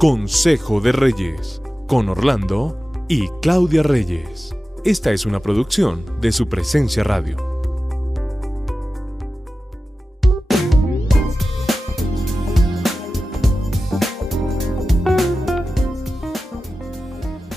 Consejo de Reyes, con Orlando y Claudia Reyes. Esta es una producción de su presencia radio.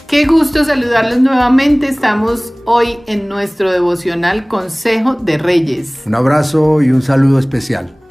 Qué gusto saludarlos nuevamente. Estamos hoy en nuestro devocional Consejo de Reyes. Un abrazo y un saludo especial.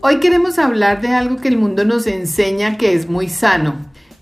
Hoy queremos hablar de algo que el mundo nos enseña que es muy sano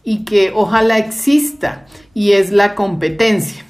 y que ojalá exista y es la competencia.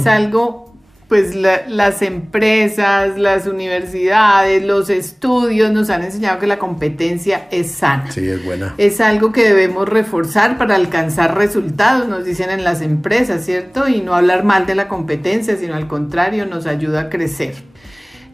¿Es algo, pues la- las empresas, las universidades, los estudios nos han enseñado que la competencia es sana. Sí, es buena. Es algo que debemos reforzar para alcanzar resultados, nos dicen en las empresas, ¿cierto? Y no hablar mal de la competencia, sino al contrario, nos ayuda a crecer.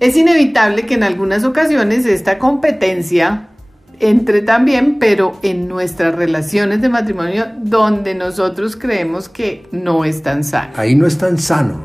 Es inevitable que en algunas ocasiones esta competencia entre también, pero en nuestras relaciones de matrimonio donde nosotros creemos que no es tan sano. Ahí no es tan sano.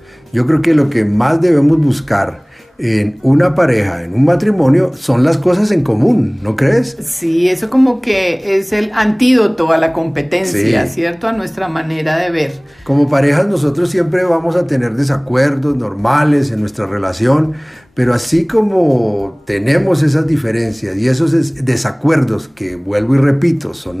Yo creo que lo que más debemos buscar en una pareja, en un matrimonio, son las cosas en común, ¿no crees? Sí, eso como que es el antídoto a la competencia, Sí. ¿cierto? A nuestra manera de ver. Como parejas nosotros siempre vamos a tener desacuerdos normales en nuestra relación, pero así como tenemos esas diferencias y esos es- desacuerdos que vuelvo y repito son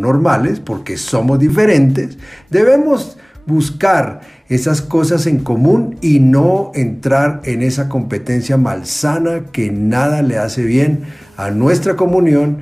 normales porque somos diferentes, debemos buscar esas cosas en común y no entrar en esa competencia malsana que nada le hace bien a nuestra comunión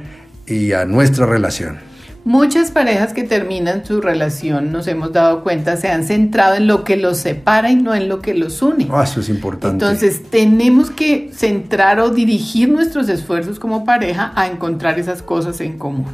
y a nuestra relación. Muchas parejas que terminan su relación, nos hemos dado cuenta, se han centrado en lo que los separa y no en lo que los une. Ah, eso es importante. Entonces tenemos que centrar o dirigir nuestros esfuerzos como pareja a encontrar esas cosas en común.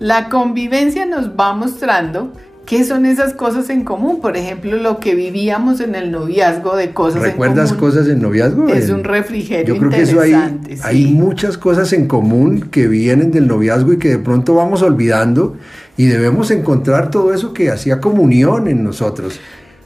La convivencia nos va mostrando qué son esas cosas en común. Por ejemplo, lo que vivíamos en el noviazgo de cosas ¿Recuerdas en común. cosas en noviazgo? Es un refrigerio Yo creo que eso hay, interesante, sí. hay muchas cosas en común que vienen del noviazgo y que de pronto vamos olvidando y debemos encontrar todo eso que hacía comunión en nosotros.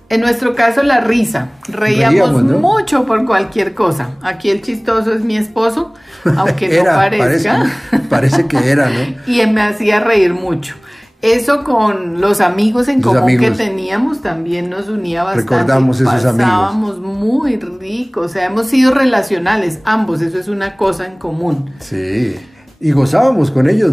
En nuestro caso, la risa. Reíamos, Reíamos, ¿no? mucho por cualquier cosa. Aquí el chistoso es mi esposo, aunque no parezca. Parece, parece que era, ¿no? y me hacía reír mucho. Eso con los amigos en Los común que teníamos también nos unía bastante. Recordamos esos amigos. Pasábamos muy rico, o sea, hemos sido relacionales, ambos, eso es una cosa en común. Sí. Y gozábamos con ellos,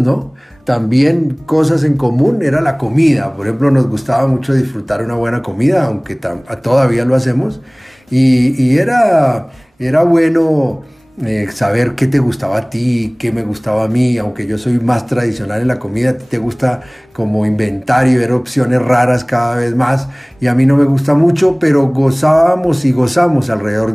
¿no? También cosas en común era la comida. Por ejemplo, nos gustaba mucho disfrutar una buena comida, aunque todavía lo hacemos. Y, y era, era bueno eh, saber qué te gustaba a ti, qué me gustaba a mí, aunque yo soy más tradicional en la comida, a ti te gusta como inventario, ver opciones raras cada vez más, y a mí no me gusta mucho, pero gozábamos y gozamos alrededor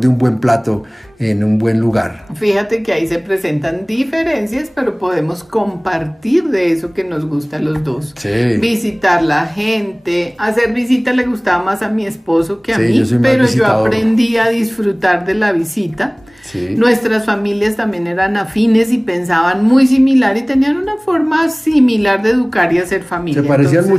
de un buen plato en un buen lugar. Fíjate que ahí se presentan diferencias, pero podemos compartir de eso que nos gusta a los dos. Sí. Visitar la gente, hacer visita le gustaba más a mi esposo que a Sí, mí, yo pero yo aprendí a disfrutar de la visita. Sí. Nuestras familias también eran afines y pensaban muy similar y tenían una forma similar de educar y hacer familia. Se parecían Entonces,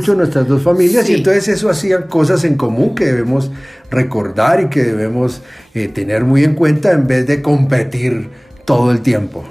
mucho nuestras dos familias sí. y entonces eso hacían cosas en común que debemos recordar y que debemos eh, tener muy en cuenta en vez de competir todo el tiempo.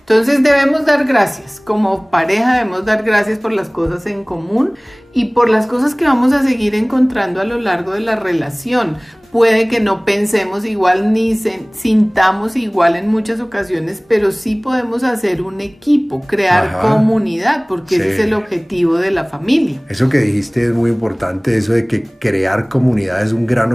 Entonces debemos dar gracias. Como pareja debemos dar gracias por las cosas en común y por las cosas que vamos a seguir encontrando a lo largo de la relación. Puede que no pensemos igual ni sintamos igual en muchas ocasiones, pero sí podemos hacer un equipo, crear Ajá. comunidad, porque ese es el objetivo de la familia. Eso que dijiste es muy importante, eso de que crear comunidad es un gran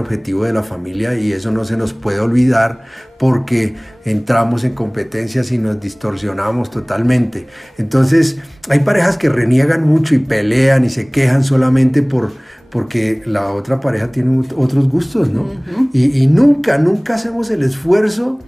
objetivo de la familia y eso no se nos puede olvidar porque entramos en competencias y nos distorsionamos totalmente. Entonces, hay parejas que reniegan mucho y pelean y se quejan solamente por porque la otra pareja tiene ot- otros gustos, ¿no? y, y nunca, nunca hacemos el esfuerzo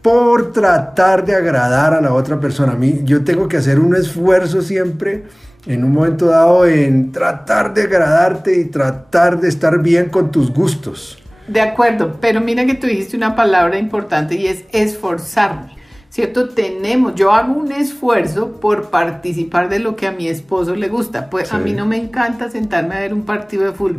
por tratar de agradar a la otra persona. A mí, yo tengo que hacer un esfuerzo siempre en un momento dado en tratar de agradarte y tratar de estar bien con tus gustos. De acuerdo, pero mira que tú dijiste una palabra importante y es esforzarme. ¿Cierto? Tenemos, yo hago un esfuerzo por participar de lo que a mi esposo le gusta. Pues a mí no me encanta sentarme a ver un partido de fútbol.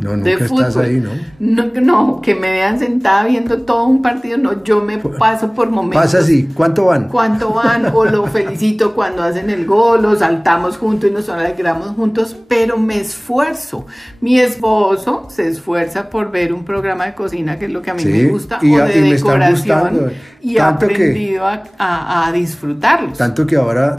No, de fútbol. Estás ahí, ¿no? ¿no? No, que me vean sentada viendo todo un partido, no, yo me paso por momentos. Pasa así, ¿cuánto van? ¿Cuánto van? O lo felicito cuando hacen el gol, o saltamos juntos y nos alegramos juntos, pero me esfuerzo. Mi esposo se esfuerza por ver un programa de cocina, que es lo que a mí me gusta, y o de decoración, y ha aprendido a a, disfrutarlos. Tanto que ahora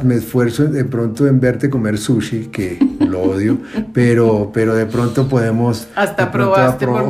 me esfuerzo de pronto en verte comer sushi, que lo odio, pero, pero de pronto podemos Hasta probaste por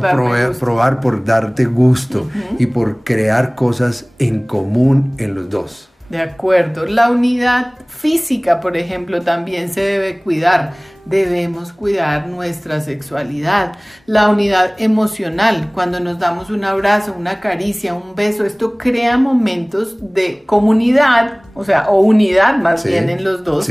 probar por darte gusto y por crear cosas en común en los dos. De acuerdo. La unidad física, por ejemplo, también se debe cuidar debemos cuidar nuestra sexualidad. La unidad emocional, cuando nos damos un abrazo, una caricia, un beso, esto crea momentos de comunidad, o sea, o unidad más bien en los dos,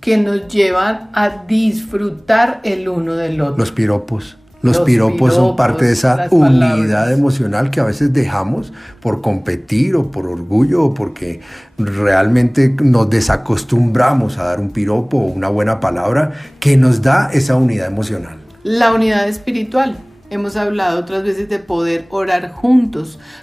que nos llevan a disfrutar el uno del otro. Los piropos. Los, piropos, son parte de esa unidad emocional que a veces dejamos por competir o por orgullo o porque realmente nos desacostumbramos a dar un piropo o una buena palabra que nos da esa unidad emocional. La unidad espiritual. Hemos hablado otras veces de poder orar juntos,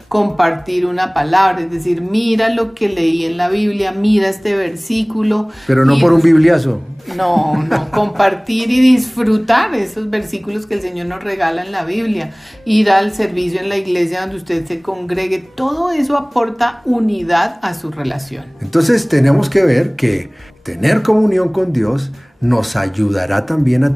compartir una palabra, es decir, mira lo que leí en la Biblia, mira este versículo. Pero no por un bibliazo. No, no, compartir y disfrutar esos versículos que el Señor nos regala en la Biblia, ir al servicio en la iglesia donde usted se congregue, todo eso aporta unidad a su relación. Entonces tenemos que ver que tener comunión con Dios nos ayudará también a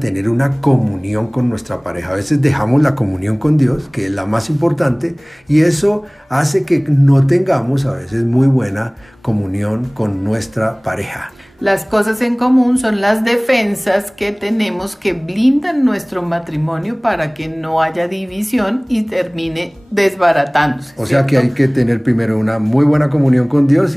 tener una comunión con nuestra pareja. A veces dejamos la comunión con Dios, que es la más importante, y eso hace que no tengamos a veces muy buena comunión con nuestra pareja. Las cosas en común son las defensas que tenemos que blindan nuestro matrimonio para que no haya división y termine desbaratándose. O sea que hay que tener primero una muy buena comunión con Dios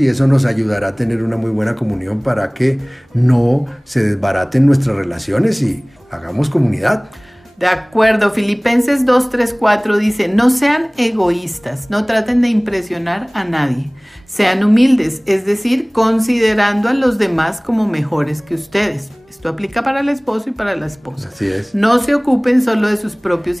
y eso nos ayudará a tener una muy buena comunión para que no se desbaraten nuestras relaciones y hagamos comunidad. De acuerdo, Filipenses 2.3.4 dice, no sean egoístas, no traten de impresionar a nadie sean humildes, es decir, considerando a los demás como mejores que ustedes. Esto aplica para el esposo y para la esposa. Así es. No se ocupen solo de sus propios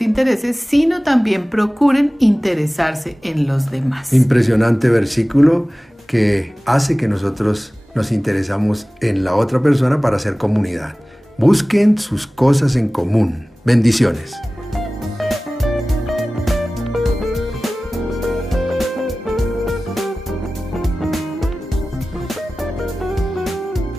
intereses, sino también procuren interesarse en los demás. Impresionante versículo que hace que nosotros nos interesamos en la otra persona para hacer comunidad. Busquen sus cosas en común. Bendiciones.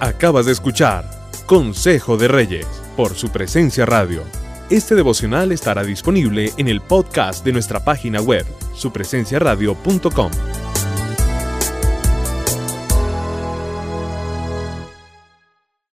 Acabas de escuchar Consejo de Reyes por su presencia radio. Este devocional estará disponible en el podcast de nuestra página web, supresenciaradio.com.